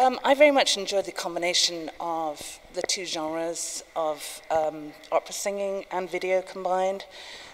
Um, I very much enjoyed the combination of the two genres of um, opera singing and video combined.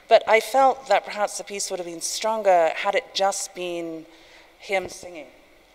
But I felt that perhaps the piece would have been stronger had it just been him singing.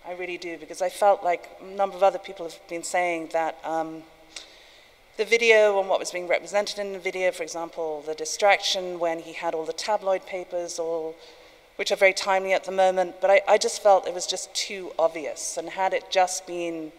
I really do, because I felt like a number of other people have been saying that um, the video and what was being represented in the video, for example, the distraction when he had all the tabloid papers, all, which are very timely at the moment, but I, I just felt it was just too obvious. And had it just been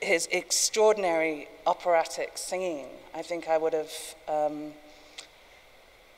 his extraordinary operatic singing, I think I would have. Um,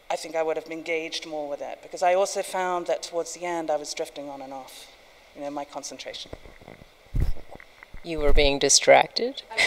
I think I would have engaged more with it because I also found that towards the end I was drifting on and off, you know, my concentration. You were being distracted?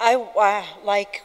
I, uh, like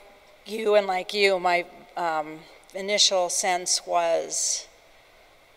you and like you, my um, initial sense was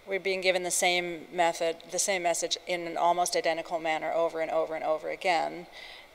we're being given the same method, the same message in an almost identical manner over and over and over again.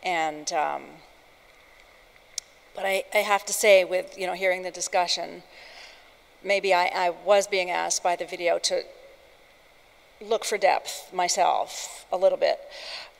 And, um, but I, I have to say with, you know, hearing the discussion, maybe I, I was being asked by the video to look for depth myself a little bit.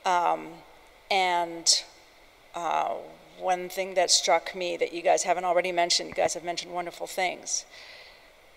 Um, and uh, one thing that struck me that you guys haven't already mentioned, you guys have mentioned wonderful things,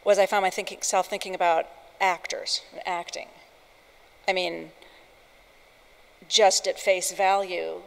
was I found myself thinking about actors and acting. I mean, just at face value,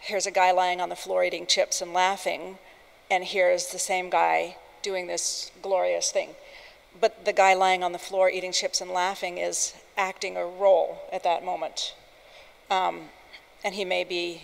here's a guy lying on the floor eating chips and laughing, and here's the same guy doing this glorious thing. But the guy lying on the floor eating chips and laughing is acting a role at that moment. Um, and he may be,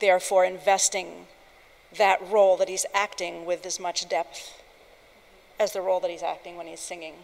therefore, investing that role that he's acting with as much depth as the role that he's acting when he's singing.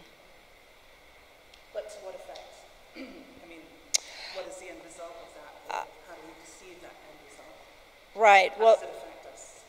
But to what effect? I mean, what is the end result of that? Uh, How do you perceive that end result? Right. How well, does it affect us?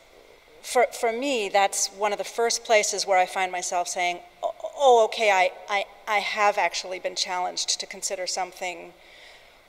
for, for me, that's one of the first places where I find myself saying, oh, oh okay, I, I, I have actually been challenged to consider something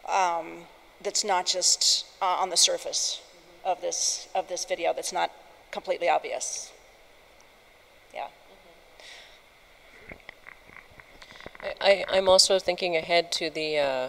um, that's not just uh, on the surface of this, of this video, that's not completely obvious. Yeah. I, am also thinking ahead to the, uh,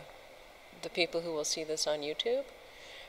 the people who will see this on YouTube.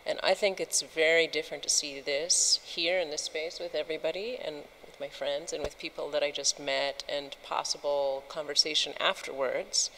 And I think it's very different to see this here in this space with everybody and with my friends and with people that I just met and possible conversation afterwards.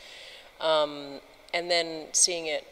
Um, and then seeing it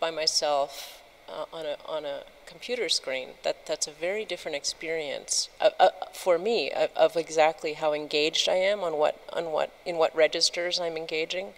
by myself uh, on, a, on a computer screen, that, that's a very different experience uh, uh, for me of, of, exactly how engaged I am on what, on what, in what registers I'm engaging.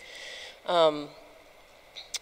Um,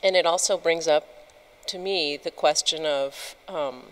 and it also brings up to me the question of um,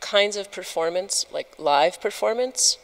kinds of performance, like live performance,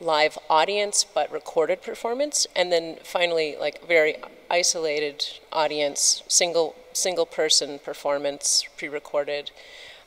live audience but recorded performance, and then finally like very isolated audience, single single person performance, pre-recorded.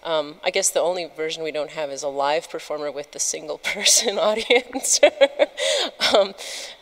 Um, I guess the only version we don't have is a live performer with the single person audience. um,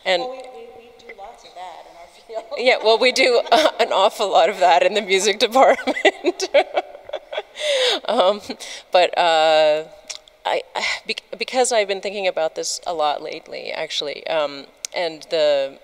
and well, we, we, we, do lots of that in our field. yeah, well, we do uh, an awful lot of that in the music department. um, but uh, I, because I've been thinking about this a lot lately, actually, um, and the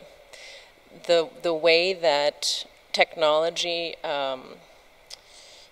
the the way that technology um,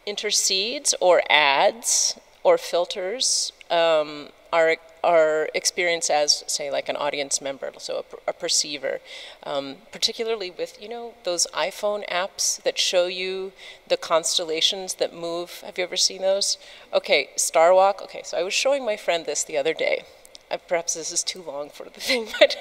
intercedes or adds or filters um, our, our experience as, say, like an audience member, so a, a perceiver, um, particularly with, you know, those iPhone apps that show you the constellations that move. Have you ever seen those? Okay, Star Walk. Okay, so I was showing my friend this the other day. Uh, perhaps this is too long for the thing, but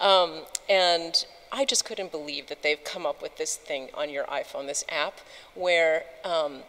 um, and I just couldn't believe that they've come up with this thing on your iPhone, this app, where um,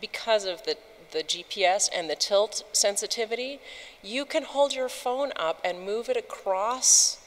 because of the, the GPS and the tilt sensitivity, you can hold your phone up and move it across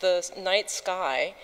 the night sky,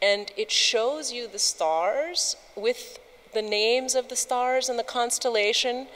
and it shows you the stars with the names of the stars and the constellation.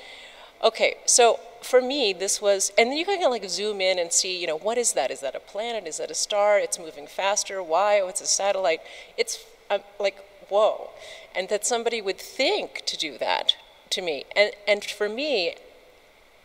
Okay, so for me, this was, and then you can like zoom in and see, you know, what is that? Is that a planet? Is that a star? It's moving faster. Why? Oh, it's a satellite. It's um, like, whoa. And that somebody would think to do that to me. And, and for me,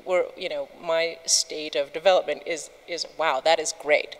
where, you know, my state of development is, is wow, that is great.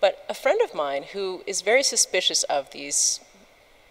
But a friend of mine who is very suspicious of these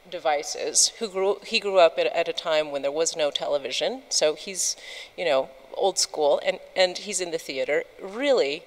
devices, who grew, he grew up at, at a time when there was no television, so he's, you know, old school, and, and he's in the theater, really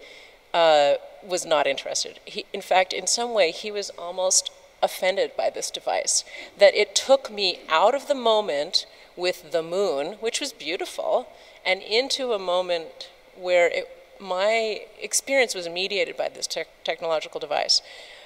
uh, was not interested. He, in fact, in some way, he was almost offended by this device, that it took me out of the moment with the moon, which was beautiful, and into a moment where it, my experience was mediated by this te technological device.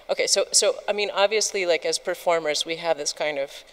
Okay, so, so, I mean, obviously, like as performers, we have this kind of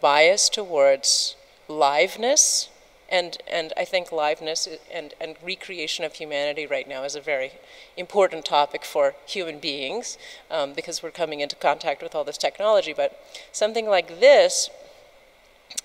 bias towards liveness, and, and I think liveness and, and recreation of humanity right now is a very important topic for human beings um, because we're coming into contact with all this technology. But something like this,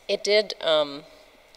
it did, um,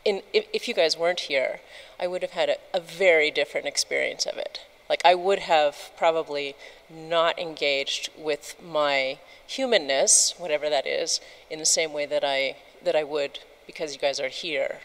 in, if, if, you guys weren't here, I would have had a, a very different experience of it. Like I would have probably not engaged with my humanness, whatever that is, in the same way that I, that I would because you guys are here.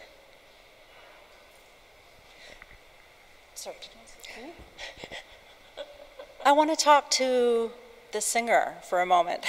Sorry. I want to talk to the singer for a moment.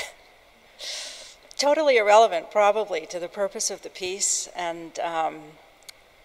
totally irrelevant, probably, to the purpose of the piece, and um,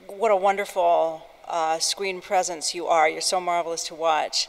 what a wonderful uh, screen presence you are. You're so marvelous to watch,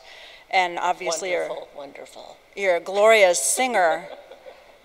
and obviously wonderful, you're wonderful. You're a glorious singer.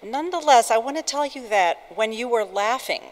Nonetheless, I want to tell you that when you were laughing,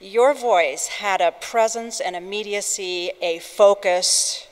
your voice had a presence, an immediacy, a focus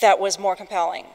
that was more compelling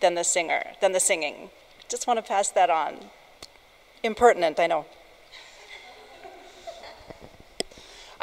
than the singer, than the singing. Just want to pass that on. Impertinent, I know.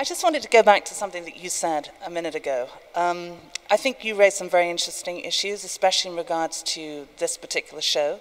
I just wanted to go back to something that you said a minute ago. Um, I think you raised some very interesting issues, especially in regards to this particular show.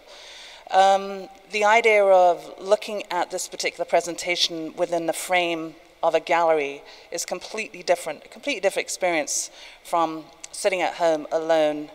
Um, the idea of looking at this particular presentation within the frame of a gallery is completely different, a completely different experience from sitting at home alone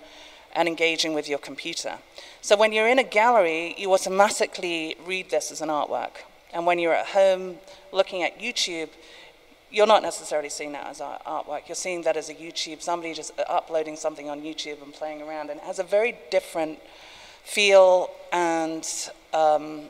and engaging with your computer. So when you're in a gallery, you automatically read this as an artwork. And when you're at home looking at YouTube, you're not necessarily seeing that as artwork. You're seeing that as a YouTube, somebody just uploading something on YouTube and playing around. And it has a very different feel and um,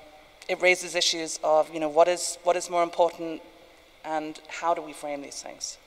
it raises issues of, you know, what is, what is more important and how do we frame these things?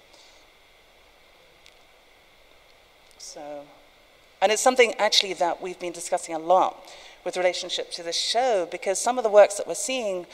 So, and it's something actually that we've been discussing a lot with relationship to this show because some of the works that we're seeing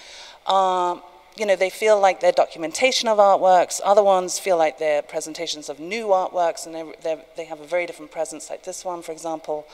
are, you know, they feel like they're documentation of artworks. Other ones feel like they're presentations of new artworks and they're, they're, they have a very different presence like this one, for example.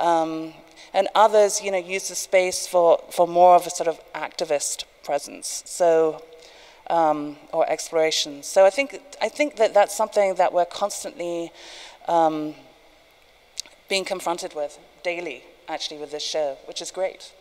Um, and others, you know, use the space for, for more of a sort of activist presence. So, um, or exploration. So I think, I think that that's something that we're constantly um, being confronted with daily, actually, with this show, which is great.